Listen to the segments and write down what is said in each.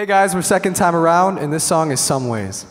Hey guys, we're second time around, and this song is Someways.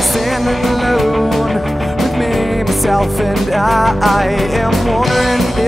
Standing alone with me, myself, and I, I am wondering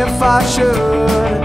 if I should learn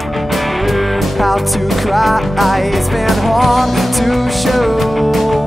how to cry. It's been hard to show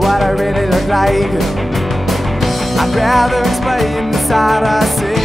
what I really look like. I'd rather explain the side I see.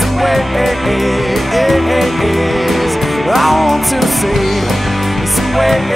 Some ways I want to see. Some ways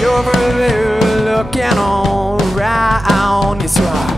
you're looking around. Yes, you are.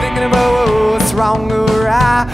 Thinking about what's wrong or right.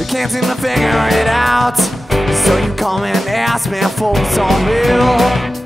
You can't seem to figure it out. So you come and ask me for some help.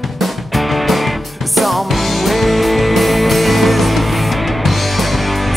Some ways.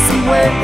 Some ways.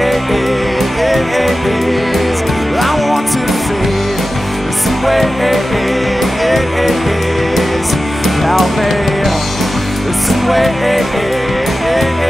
I want to see some ways. Ways.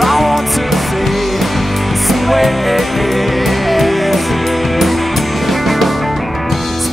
I want to see some ways.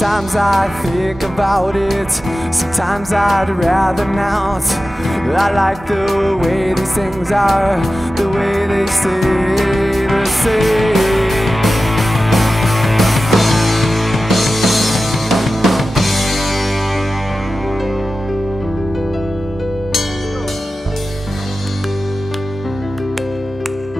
Sometimes I think about it, sometimes I'd rather not. I like the way these things are, the way they stay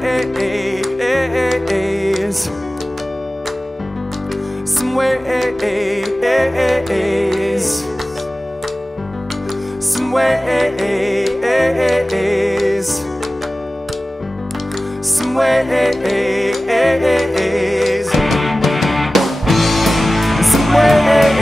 ways, some ways, some ways, some ways, some ways.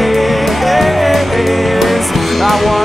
I want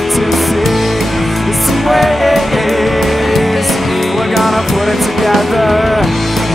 put it together.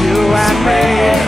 You and me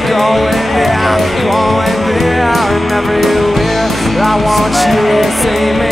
going there, going there, and everywhere. I want you to see me,